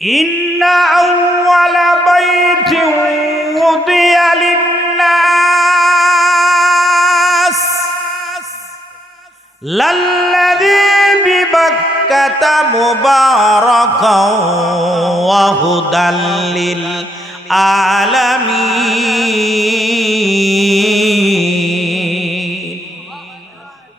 إن أول بيت وضي للناس للذي ببكة مباركا وهدى للعالمين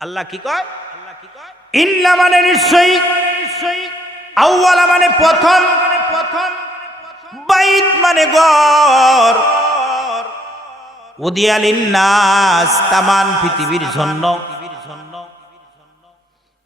আল্লাহ কি কয় আল্লাহ কি কয় ইন্না মানে নিশ্চয়ই নিশ্চয়ই আউয়ালা মানে প্রথম প্রথম বাইত মানে গর উদিয়ালিন নাস তামান পৃথিবীর জন্য।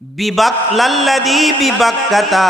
বিবাক লাল্লাদি বিবাক্কাতা।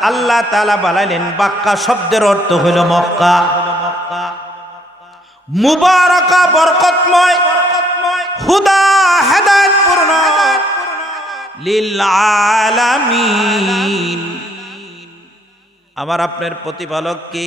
আল্লাহ তাআলা বানাইলেন বাক্কা শব্দের অর্থ হলো মক্কা। মুবারাকা বরকতময়, হুদা হেদায়েতপূর্ণ। আমার আপনার প্রতিপালককে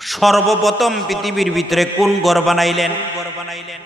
সর্বপ্রথম পৃথিবীর ভিতরে কোন গড় বানাইলেন? গড় বানাইলেন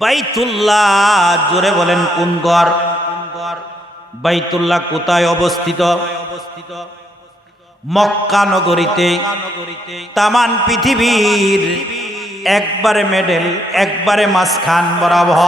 বাইতুল্লাহ, জোরে বলেন কোন গড় বাইতুল্লাহ কোথায় অবস্থিত? অবস্থিত মক্কা নগরীতে। তামান পৃথিবীর একবারে মেডেল একবারে মাঝখান বরাবর।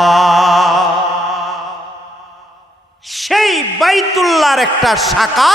সেই বাইতুল্লাহর একটা শাখা।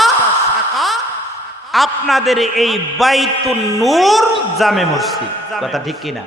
আপনাদের এই বাইতুল নূর জামে মসজিদ। কথা ঠিক কিনা?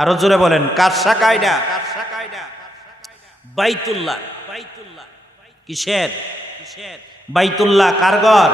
আরও জোরে বলেন, কার শাখা এটা? বাইতুল্লাহ। বাইতুল্লাহ কিসের? কিসের বাইতুল্লাহ কারগর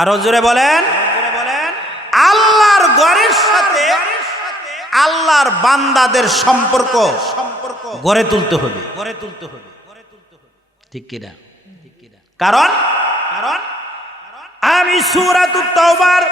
আরও জোরে বলেন। আল্লাহর গড়ের সাথে আল্লাহর বান্দাদের সম্পর্ক সম্পর্ক গড়ে তুলতে হবে গড়ে তুলতে হবে। ঠিক কিনা? কারণ কারণ, আমি সুরাতুত তওবার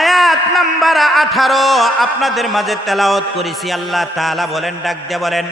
আয়াত নাম্বার আঠারো আপনাদের মাঝে তেলাওয়াত করেছি। আল্লাহ তাআলা বলেন, ডাক দিয়ে বলেন,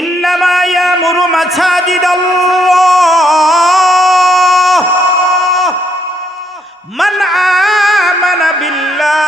ইন্নামা ইয়ামুরু মাসাজিদাল্লাহ। মান আমানা বিল্লাহ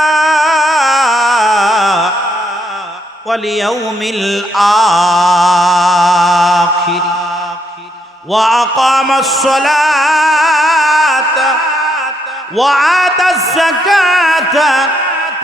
ওয়াল ইয়াউমিল আখির وأقام الصلاة وآتى الزكاة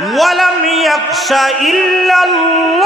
ولم يخش إلا الله.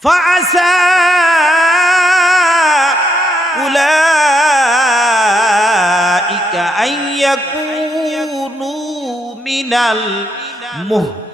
فعسى أولئك أن يكونوا من المهتدين.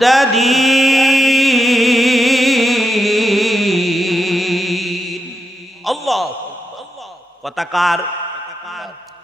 কথাকার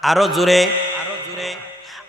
আরও জোরে আরও জোরে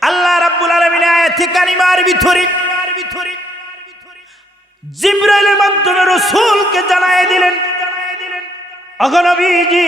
আল্লাহ রাব্বুল আলামিন আয়াতে কারিমার ভিতরে, জিব্রাইলের মাধ্যমে রাসূলকে জানায় দিলেন অগনবীজি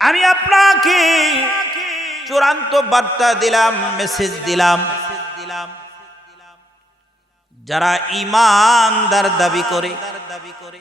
আমি আপনাকে চূড়ান্ত বার্তা দিলাম মেসেজ দিলাম। যারা ইমানদার দাবি করে দাবি করে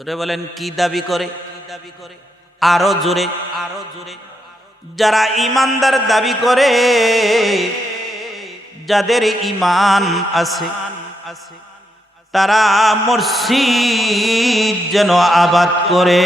জোরে বলেন, কি দাবি করে? দাবি আরও জোরে। আরও জোরে যারা ইমানদার দাবি করে, যাদের ইমান আছে, তারা মসজিদ যেন আবাদ করে।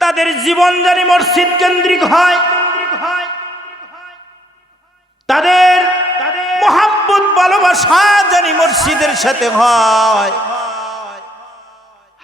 তাদের জীবন জানি মসজিদ কেন্দ্রিক হয়। তাদের মোহাম্মত ভালোবাসা জানি মসজিদের সাথে হয়।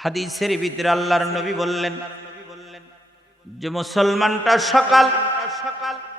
হাদিসের ভিতরে আল্লাহর নবী বললেন যে, মুসলমানটা সকাল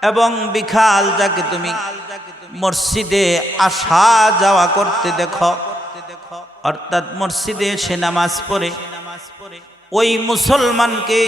এবং বিকাল যাকে তুমি মসজিদে আসা যাওয়া করতে দেখো, অর্থাৎ মসজিদে এসে নামাজ পড়ে, ওই মুসলমানকে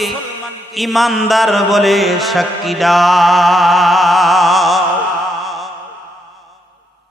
ইমানদার বলে সাক্ষী দাও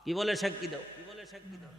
কি বলে সাক্ষী দাও? কি বলে সাক্ষী দাও?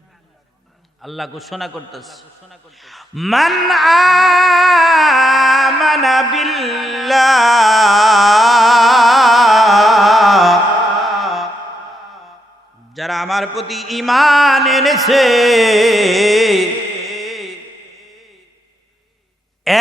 আল্লাহ ঘোষণা করতেছে। মান আমানা বিল্লাহ। যারা আমার প্রতি ইমান এনেছে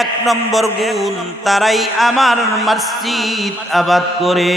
এক নম্বর গুণ তারাই আমার মসজিদ আবাদ করে।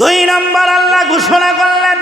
দুই নম্বর আল্লাহ ঘোষণা করলেন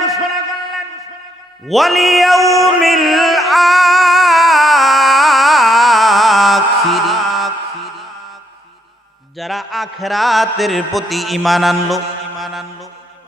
যারা আখেরাতের প্রতি ইমান আনলো ইমান আনলো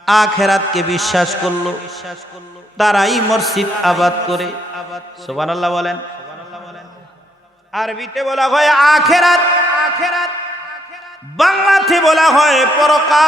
আখেরাতকে বিশ্বাস করল বিশ্বাস করল তারাই মসজিদ আবাদ করে। আবাদ সুবহানাল্লাহ বলেন। আরবিতে বলা হয় আখেরাত আখেরাত। বাংলাতে বলা হয় পরকাল।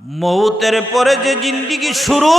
মৌতের পরে যে জিন্দিগি শুরু,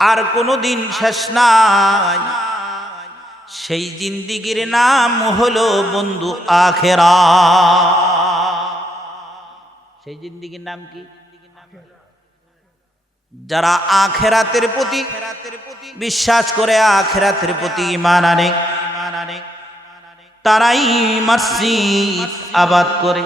আর কোনো দিন শেষ নাই। সেই জিন্দিগির নাম হলো বন্ধু আখেরা। সেই জিন্দিগির নাম কি? যারা আখেরাতের প্রতি বিশ্বাস করে, আখেরাতের প্রতি ইমান আনে তারাই মসজিদ আবাদ করে।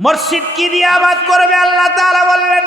মসজিদ কি দিয়ে আবাদ করবে? আল্লাহ বললেন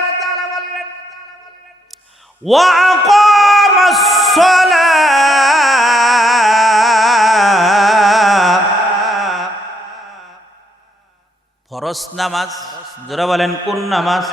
নামাজ?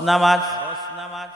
নামাজ? নামাজ।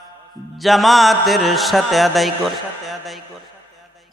জামাতের সাথে আদায় করে সাথে আদায় করে।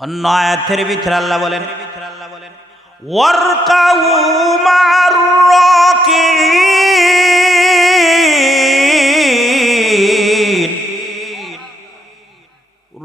অন্য আয়াতের ভিতরে আল্লাহ বলেন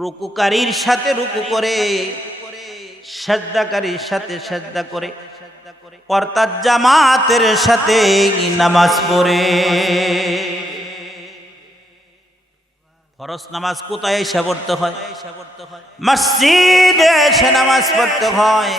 রুকুকারীর সাথে রুকু করে, সাজদাকারীর সাথে সাজদা করে, অর্থাৎ জামাতের সাথে নামাজ পড়ে। ফরজ নামাজ কোথায় এসে পড়তে হয়? মসজিদে এসে নামাজ পড়তে হয়।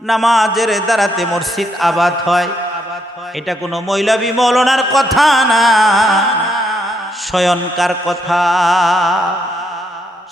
নামাজের দ্বারাতে মসজিদ আবাদ হয়। এটা কোনো মৌলবী মৌলনার কথা না। স্বয়নকার কথা।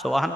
সোহান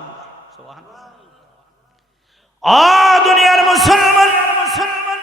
অ দুনিয়ার মুসলমান মুসলমান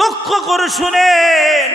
লক্ষ্য করে শুনেন।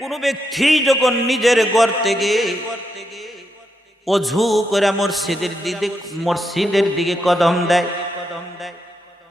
কোন ব্যক্তি যখন নিজের ঘর থেকে অঝু করে মসজিদের দিকে মসজিদের দিকে কদম দেয়,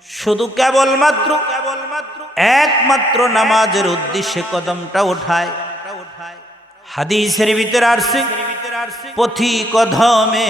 শুধু কেবলমাত্র একমাত্র নামাজের উদ্দেশ্যে কদমটা ওঠায়। হাদিসের ভিতরে আসছে পথি কদমে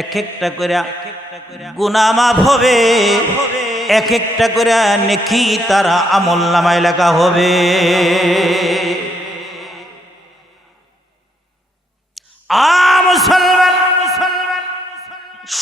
এক একটা করে গুনামাফ হবে। এক একটা করে নেকি তারা আমল নামায় লেখা হবে।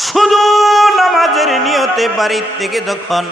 শুধু নামাজের নিয়তে বাড়ির থেকে যখন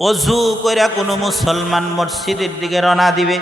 অজু করে কোনো মুসলমান মসজিদের দিকে রনা দিবে,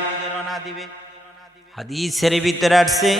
হাদিসের ভিতরে আসছে,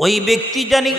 ওই ব্যক্তি জানি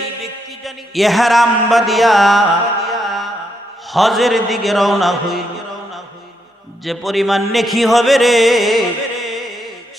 ইহারাম বাদিয়া হজের দিকে রওনা হইল যে পরিমাণ নেখি হবে রে,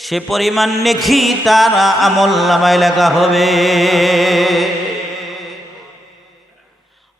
সে পরিমাণ নেকি তার আমল নামায় লেখা হবে।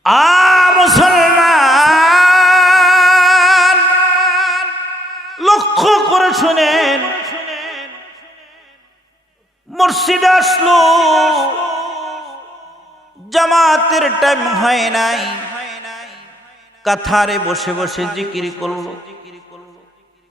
আ মুসলমান, লক্ষ্য করে শুনেন মসজিদে আসলো, জামাতের টাইম হয় নাই। কাথারে বসে বসে জিকির করল।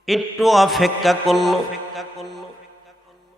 একটু অপেক্ষা করল।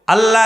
আল্লাহ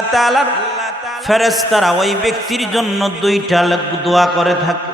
ফেরেশতারা ওই ব্যক্তির জন্য দুইটা দোয়া করে থাকে।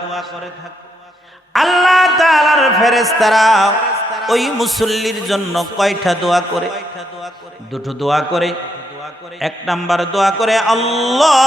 আল্লাহ তাআলার ফেরেশতারা ওই মুসল্লির জন্য কয়টা দোয়া করে? দুটো দোয়া করে, এক নাম্বার দোয়া করে, আল্লাহ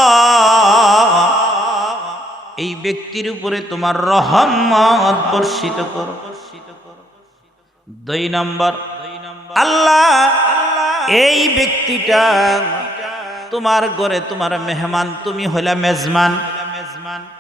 এই ব্যক্তির উপরে তোমার রহমত বর্ষিত করো। দুই নম্বর, আল্লাহ, এই ব্যক্তিটা তোমার ঘরে তোমার মেহমান, তুমি হইলা মেজমান,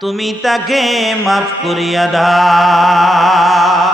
তুমি তাকে মাফ করিয়া দাও।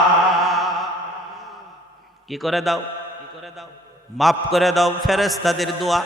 কি করে দাও? কি করে দাও মাফ করে দাও ফেরেস্তাদের দোয়া।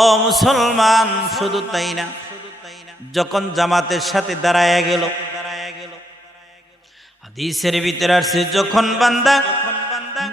ও মুসলমান, শুধু তাই না যখন জামাতের সাথে দাঁড়ায় গেল। হাদিসের ভিতরে আসছে, যখন বান্দা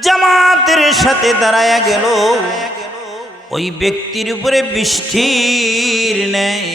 জামাতের সাথে দাঁড়ায় গেল, ওই ব্যক্তির উপরে বৃষ্টির নেই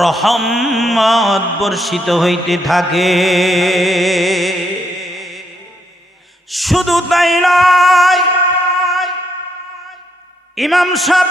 রহমত বর্ষিত হইতে থাকে। শুধু তাই নয়, ইমাম সাহেব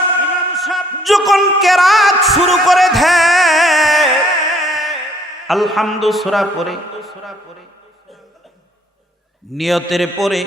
যখন কেরাত শুরু করে দেয় আলহামদু সুরা পরে, নিয়তের পরে,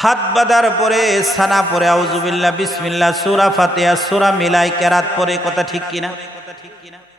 হাত বাঁধার পরে, সানা পরে আউজুবিল্লাহ বিসমিল্লাহ, সুরা ফাতিহা, সুরা মিলাই কেরাত পরে, কথা ঠিক কিনা?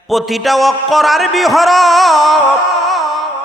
প্রতিটা অক্ষর আরবি হরফ,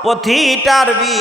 প্রতিটা আরবি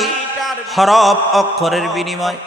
হরফ অক্ষরের বিনিময়।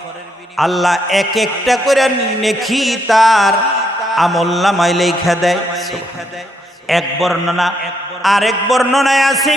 আল্লাহ এক একটা করে নেখি তার আমল নামায় লেখা দেয়। এক বর্ণনা, আরেক বর্ণনায় আছে,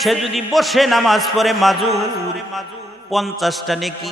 সে যদি বসে নামাজ পড়ে মাজুর, পঞ্চাশটা নেকি,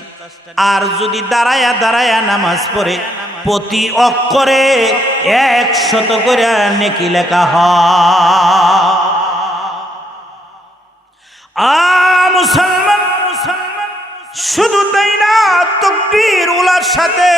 আর যদি দাঁড়ায়া দাঁড়ায়া নামাজ পড়ে, প্রতি অক্ষরে একশত করে নেকি লেখা আ মুসলমান মুসলমান, শুধু তাই না, তকবীর উলার সাথে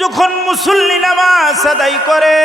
যখন মুসল্লি নামাজ আদায় করে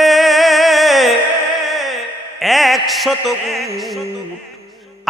একশত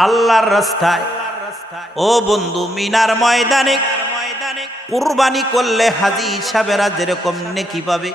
আল্লাহর রাস্তায়, ও বন্ধু মিনার ময়দানে কুরবানি করলে হাজি সাহেবেরা যেরকম নেকি পাবে,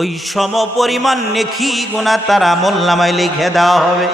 ওই সম পরিমাণ নেকি গুণা তারা মোল্লামায় লিখে দেওয়া হবে।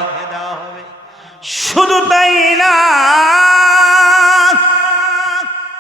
শুধু তাই না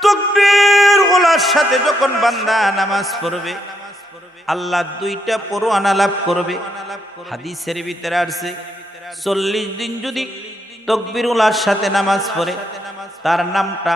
তকবীর ওলার সাথে যখন বান্দা নামাজ পড়বে, আল্লাহ দুইটা পরোয়ানা লাভ করবে। হাদিসের ভিতরে আসছে, চল্লিশ দিন যদি তকবির উলার সাথে নামাজ পড়ে, তার নামটা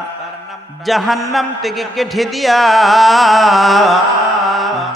জাহান্নাম থেকে কেটে দিয়া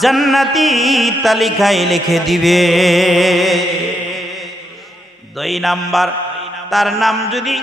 জান্নাতি তালিকায় লিখে দিবে। দুই নাম্বার, তার নাম যদি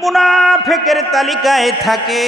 মুনাফেকের তালিকায় থাকে।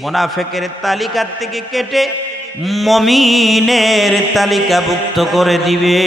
মুনাফেকের তালিকার থেকে কেটে মমিনের তালিকাভুক্ত করে দিবে।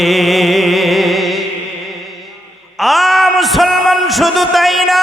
আ মুসলমান, শুধু তাই না।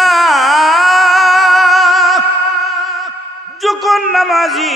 যখন নামাজি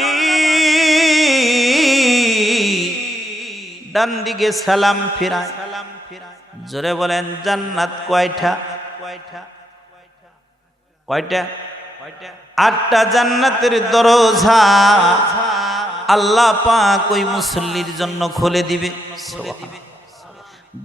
ডান দিকে সালাম ফিরায়, জোরে বলেন, জান্নাত কয়টা? কয়টা? আটটা জান্নাতের দরজা আল্লাহ পাক ওই মুসল্লির জন্য খুলে দিবে।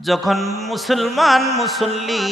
যখন মুসলমান মুসল্লি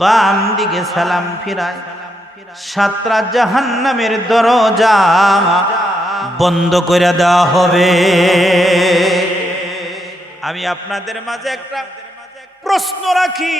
বাম দিকে সালাম ফিরায় সাতরা জাহান্নামের দরজা বন্ধ করে দেওয়া হবে। আমি আপনাদের মাঝে একটা প্রশ্ন রাখি।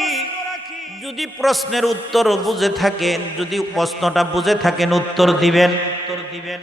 যদি প্রশ্নের উত্তর বুঝে থাকেন, যদি প্রশ্নটা বুঝে থাকেন, উত্তর দিবেন। উত্তর দিবেন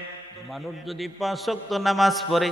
মানুষ যদি পাঁচ ওয়াক্ত নামাজ পড়ে,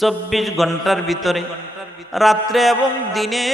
চব্বিশ ঘণ্টার ভিতরে, রাত্রে এবং দিনে,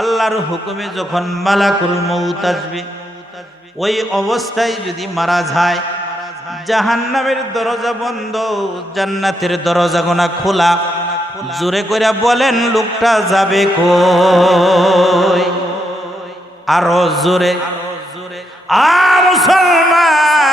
আল্লাহর হুকুমে যখন মালাকুল মৌত আসবে, ওই অবস্থায় যদি মারা যায়, জাহান্নামের দরজা বন্ধ, জান্নাতের দরজা গোনা খোলা জোরে করে বলেন, লোকটা যাবে কই? আরও জোরে আ মুসলমান,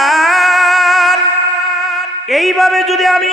এইভাবে যদি আমি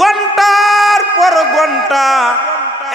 ঘণ্টার পর ঘণ্টা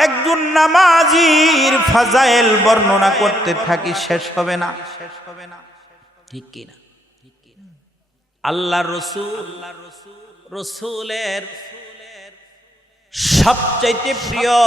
একজন নামাজির ফাজাইল বর্ণনা করতে থাকি, শেষ হবে না? শেষ হবে না? ঠিক কিনা আল্লাহ রসুল, রসুলের সবচাইতে প্রিয়,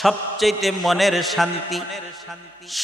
সবচাইতে মনের শান্তি,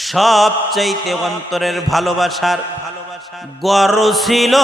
সবচাইতে অন্তরের ভালোবাসার গর ছিল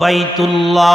বাইতুল্লাহ।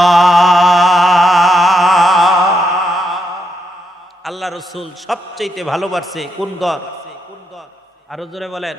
আল্লাহ রসুল সবচাইতে ভালোবাসছে কোন গর আরও জোরে বলেন।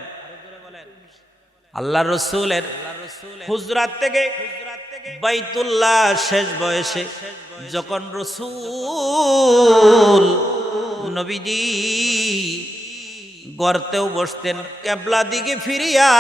আল্লাহ রসুলের হুজরাত থেকে বাইতুল্লাহ শেষ বয়সে যখন রসুল নবীজি গর্তেও বসতেন, কেবলা দিকে ফিরিয়া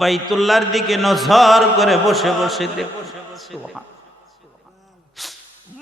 বাইতুল্লার দিকে নজর করে বসে বসে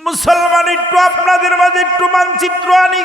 মুসলমান, একটু আপনাদের মাঝে একটু মানচিত্র আনি।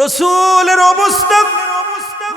রসুলের অবস্থা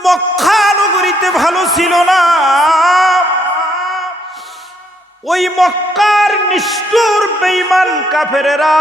মক্কা নগরীতে ভালো ছিল না। ওই মক্কার নিষ্ঠুর বেইমান কাফেরেরা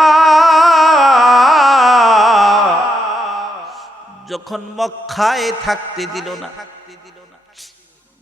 যখন মক্কায় থাকতে দিল না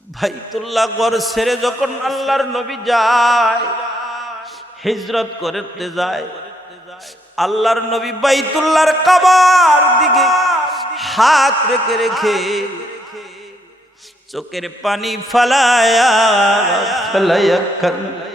ভাইতুল্লাহ গড় ছেড়ে যখন আল্লাহর নবী যায়, হিজরত করতে যায়, আল্লাহর নবী বাইতুল্লাহর কাবার দিকে হাত রেখে রেখে চোখের পানি ফালায়া ফালায়া কান্না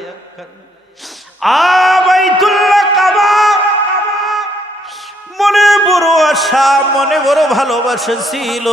আবাইতুল্লাহ কাবা। মনে বড় আশা মনে বড় ভালোবাসা ছিল।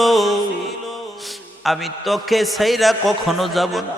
আমি তোকে সেইরা কখনো যাব না।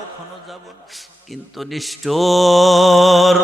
কিন্তু নিষ্ঠুর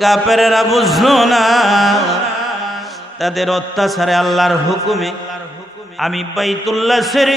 কাপেরেরা বুঝলো না তাদের অত্যাচারে আল্লাহর হুকুমে আমি বাইতুল্লাহ সেরে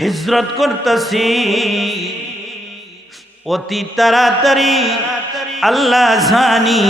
হিজরত করতেছি। অতি তাড়াতাড়ি আল্লাহ জানি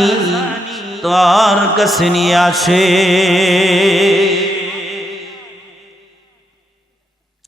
তোর কাছে নিয়ে আসে।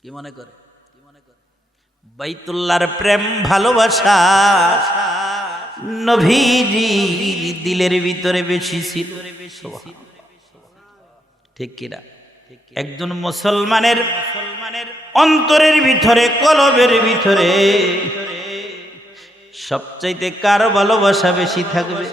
কি মনে করে? কি মনে করে বাইতুল্লাহর প্রেম ভালোবাসা নভীজি দিলের ভিতরে বেশি ছিল। ঠিক কিনা? একজন মুসলমানের মুসলমানের অন্তরের ভিতরে, কলবের ভিতরে সবচাইতে কার ভালোবাসা বেশি থাকবে?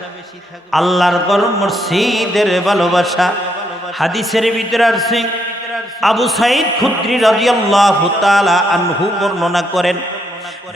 আল্লাহর মসজিদের ভালোবাসা, হাদিসের ভিতরে সিং আবু সাইদ খুদ্রি রাদিয়াল্লাহু তাআলা আনহু বর্ণনা করেন,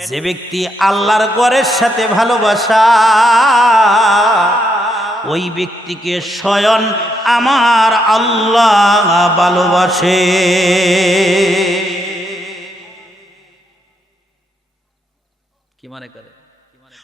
যে ব্যক্তি আল্লাহর গড়ের সাথে ভালোবাসা, ওই ব্যক্তিকে স্বয়ং আমার আল্লাহ ভালোবাসে। কি মনে করে?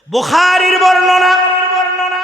বুখারির বর্ণনা বর্ণনা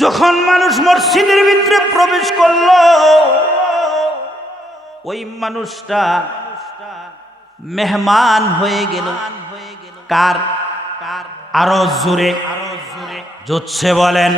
যখন মানুষ মসজিদের ভিতরে প্রবেশ করল ওই মানুষটা মেহমান হয়ে গেল। কার? কার আরও জোরে আরও জোরে জোচ্ছে বলেন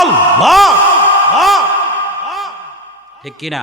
আল্লাহ! ঠিক কিনা?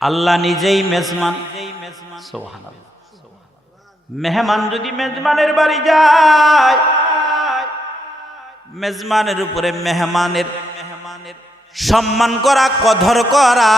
আল্লাহ নিজেই মেজমান। সুবহানাল্লাহ। মেহমান যদি মেজমানের বাড়ি যায় মেজমানের উপরে মেহমানের মেহমানের সম্মান করা কধর করা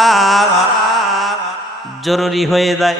জরুরি হয়ে যায়।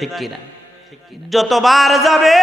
ঠিক কিনা? যতবার যাবে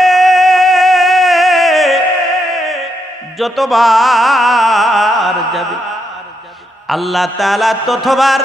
যতবার যাবে। আল্লাহ তালা ততবার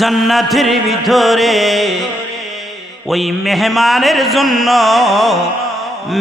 জান্নাতের ভিতরে ওই মেহমানের জন্য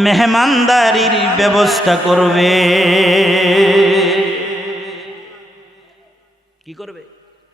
মেহমানদারির ব্যবস্থা করবে। কি করবে?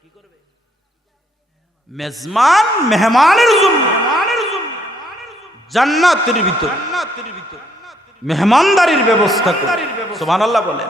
কি করবে মেজমান মেহমানের জন্য, জান্নাতের ভিতর মেহমানদারির ব্যবস্থা করবে। সুবহানাল্লাহ বলেন।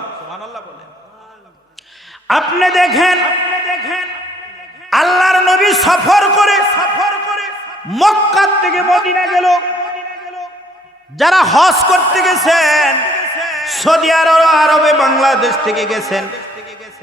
আপনি দেখেন দেখেন আল্লাহর নবী সফর করে সফর করে মক্কা থেকে মদিনা গেল। যারা হজ করতে গেছেন সৌদি আরব আরবে বাংলাদেশ থেকে গেছেন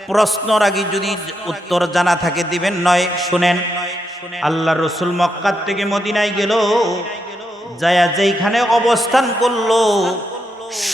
প্রশ্নর আগে যদি উত্তর জানা থাকে দিবেন নয় শুনেন। আল্লাহ রসুল মক্কার থেকে মদিনায় গেল যায়া যেইখানে অবস্থান করল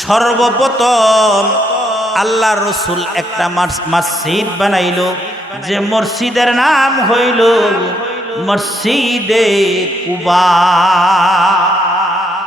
সর্বপ্রথম আল্লাহ রসুল একটা মসজিদ বানাইলো। যে মসজিদের নাম হইল মসজিদে কুবা।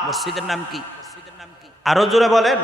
মসজিদের নাম কি? আরও জোরে বলেন।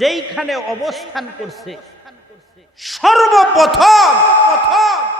যেইখানে অবস্থান করছে সর্বপ্রথম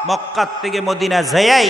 মক্কার থেকে মদিনা যাই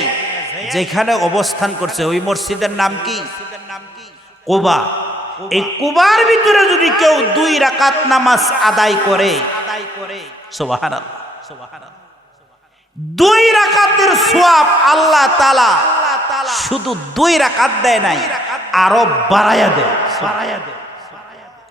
যেখানে অবস্থান করছে ওই মসজিদের নাম কি? কুবা। এই কুবার ভিতরে যদি কেউ দুই রাকাত নামাজ আদায় করে আদায় করে সুবহানাল্লাহ সুবহানাল্লাহ। দুই রাকাতের সোয়াব আল্লাহ তালা শুধু দুই রাকাত দেয় নাই, আরও বাড়াইয়া দেয়। বাড়াইয়া দেয়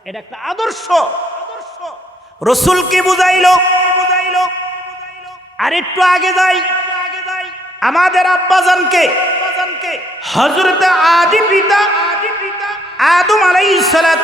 এটা একটা আদর্শ। রসুল কি বুঝাইলো? বুঝাইলো আর একটু আগে যাই। আমাদের আব্বাজানকে হজরত আদি পিতা আদি পিতা আদম আলাই সালাম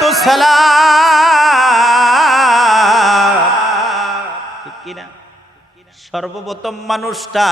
সর্বপ্রথম মানুষটা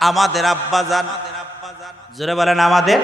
আমাদের আব্বা আব্বাজান। জোরে বলেন আমাদের।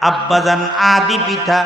আব্বাজান আদি পিতা।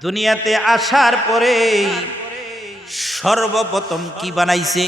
দুনিয়াতে আসার পরে সর্বপ্রথম কি বানাইছে?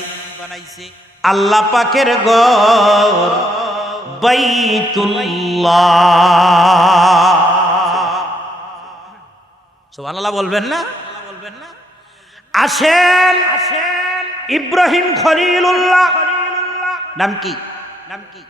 আল্লাহ পাকের গর বাইতুল্লাহ। বলবেন না বলবেন না? আসেন আসেন। ইব্রাহিম খলিলুল্লাহ। নাম কি? নাম কি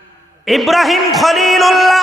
ইব্রাহিম খলিলুল্লাহ।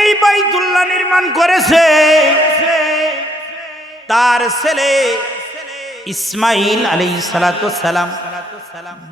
এই বাইতুল্লাহ নির্মাণ করেছে। তার ছেলে ইসমাইল আলী সালাম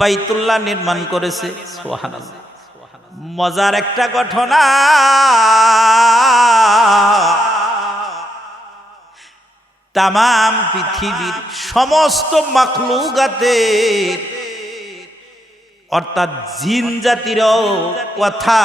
বাইতুল্লাহ নির্মাণ করেছে। সুবহানাল্লাহ। মজার একটা ঘটনা। তাম পৃথিবীর সমস্ত মাকলুগাতের অর্থাৎ জিন জাতিরও কথা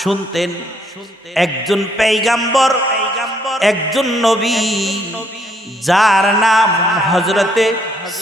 শুনতেন। একজন পেইগাম্বর একজন নবী যার নাম হজরতে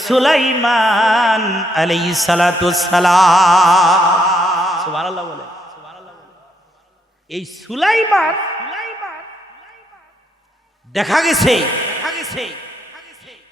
সুলাইমান আলাই সালাম বলে। এই সুলাইমান দেখা গেছে।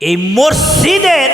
এই মসজিদের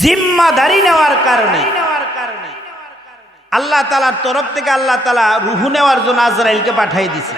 জিম্মাদারি নেওয়ার কারণে, আল্লাহ তালার তরফ থেকে আল্লাহ তালা রুহু নেওয়ার জন্য আজরাইলকে পাঠাই দিছে।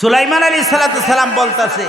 সুলাইমান আলী সালাম বলতাছে,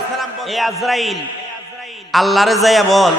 এ আজরাইল, আল্লাহরে যাইয়া বল।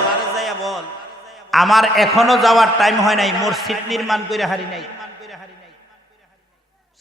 আমার এখনও যাওয়ার টাইম হয় নাই, মসজিদ নির্মাণ করে হারি নাই।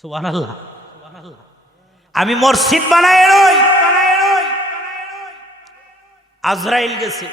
সুবহানাল্লাহ। আমি মসজিদ বানাই আজরাইল গেছে।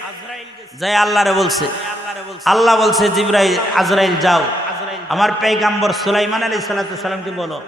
যাই আল্লাহরে বলছে। আল্লাহ বলছে, জিব্রাইল, আজরাইল যাও। আমার পেগাম্বর সুলাইমান আলী সাল্লামকে বলো,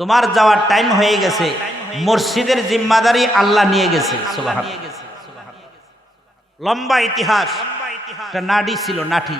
তোমার যাওয়ার টাইম হয়ে গেছে। মসজিদের জিম্মাদারি আল্লাহ নিয়ে গেছে। লম্বা ইতিহাস। একটা নাডি ছিল, নাঠি।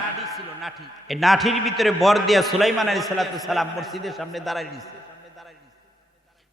এই নাঠির ভিতরে বর দিয়া সুলাইমান আলী সাল্লাম মসজিদের সামনে দাঁড়াই দিছে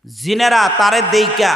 জিনেরা তারে দেইকা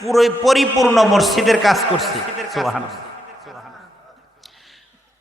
পুরো পরিপূর্ণ মসজিদের কাজ করছে।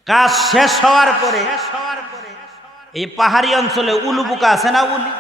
কাজ শেষ হওয়ার পরে এই পাহাড়ি অঞ্চলে উলু পোকা আছে না উলি?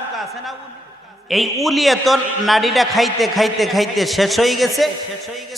এই উলিয়ে তো নাডিটা খাইতে খাইতে খাইতে শেষ হয়ে গেছে।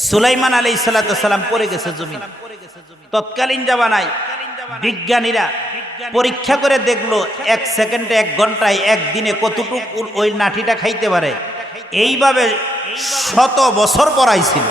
সুলাইমান আলী সাল্লাম পড়ে গেছে জমি তৎকালীন জামানায় বিজ্ঞানীরা পরীক্ষা করে দেখল এক সেকেন্ডে, এক ঘন্টায় একদিনে কতটুকু ওই নাঠিটা খাইতে পারে। এইভাবে শত বছর পড়াইছিল।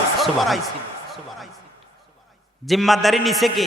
জিম্মাদারি নিছে কি?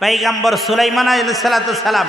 পাইগাম্বর সুলাইমান সালাম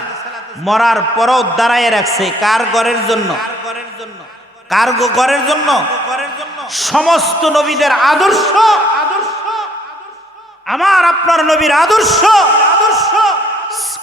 মরার পরও দাঁড়ায় রাখছে কার ঘরের জন্য? কার ঘরের জন্য? সমস্ত নবীদের আদর্শ আদর্শ। আমার আপনার নবীর আদর্শ।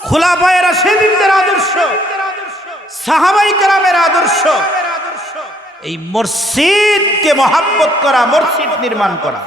খোলা পায়েরা সেদিনদের আদর্শ। সাহাবাই কেরামের আদর্শ। এই মসজিদকে মহাব্বত করা, মসজিদ নির্মাণ করা।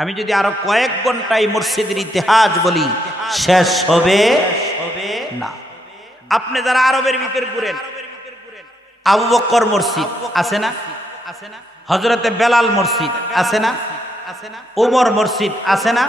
আমি যদি আরও কয়েক ঘণ্টা এই মসজিদের ইতিহাস বলি, শেষ হবে না। আপনি যারা আরবের ভিতর ঘুরেন, আবু বক্কর মসজিদ আছে না? আছে না হজরতে বেলাল মসজিদ আছে না? উমর মসজিদ আছে না?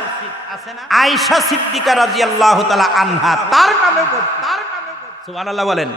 আয়েশা সিদ্দিকা রাদিয়াল্লাহু তাআলা আনহা তার নামে তার নামে সুবহানাল্লাহ বলেন।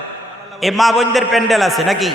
এ মা বোনদের প্যান্ডেল আছে নাকি?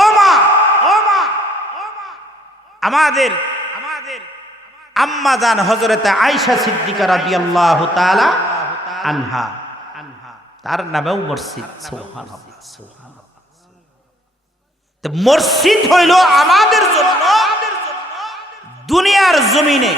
ও মা ও মা আমাদের আমাদের আম্মা জান হজরতে আয়েশা সিদ্দিকা রাদিয়াল্লাহু তাআলা আনহা আনহা। তার নামেও মসজিদ সুবহানাল্লাহ সুবহানাল্লাহ। তো মসজিদ হইল আমাদের জন্য দুনিয়ার জমিনে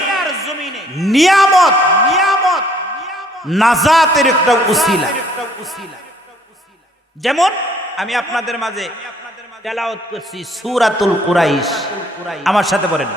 নিয়ামত নিয়ামত, নাজাতের একটা উসিলা। যেমন আমি আপনাদের মাঝে করছি আমার সাথে বলেন।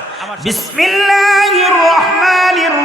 বিসমিল্লাহির রহমানির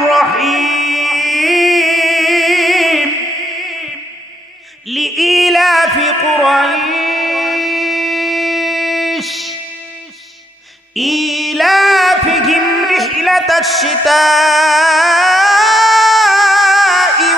رحلة الشتاء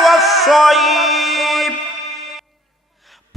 والصيف.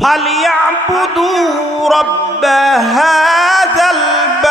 فليعبدوا رب هذا البيت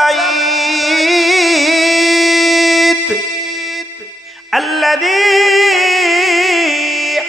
الذي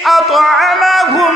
أطعمهم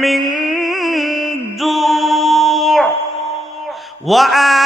من جوع وآمنهم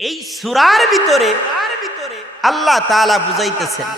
এই সুরার ভিতরে আল্লাহ তালা বুঝাইতেছেন,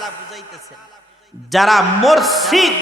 যারা মসজিদ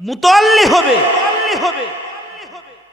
মুতল্লি হবে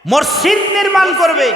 মসজিদ নির্মাণ করবে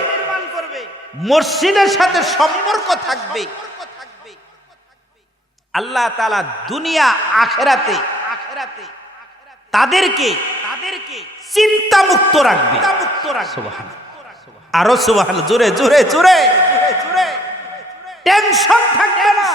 মসজিদের সাথে সম্পর্ক থাকবে। আল্লাহ দুনিয়া, আখেরাতে তাদেরকে তাদেরকে চিন্তা মুক্ত রাখবে। সুবহান আরও সুবহান জোরে জোরে জোরে টেনশন থাকবে না।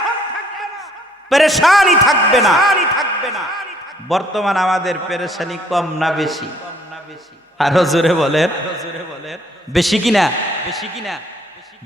পেরেশানি থাকবে না। থাকবে না। বর্তমান আমাদের পেরেশানি কম না বেশি? আরও জোরে বলেন। বেশি কিনা বেশি কিনা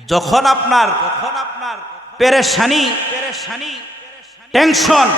যখন আপনার যখন আপনার পেরেশানি পেরেশানি টেনশন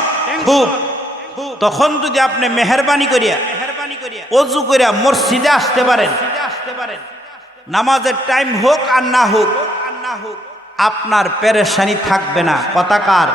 খুব তখন যদি আপনি মেহরবানি করিয়া অজু করিয়া মসজিদে আসতে পারেন। নামাজের টাইম হোক আর না হোক, আপনার পেরেশানি থাকবে না। কথাকার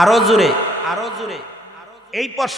আরও জুড়ে আরও জুড়ে এই